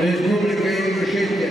Республика Ингушетия.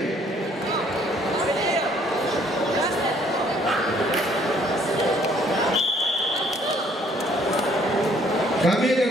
Хамидов,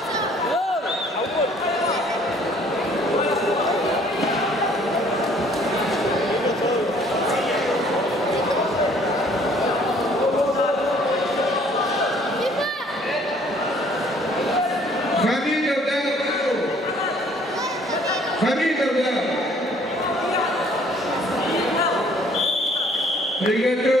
Obrigado.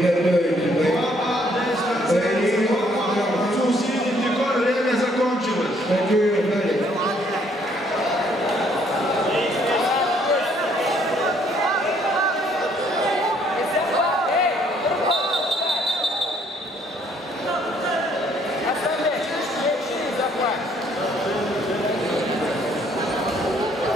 get there.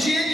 Fijian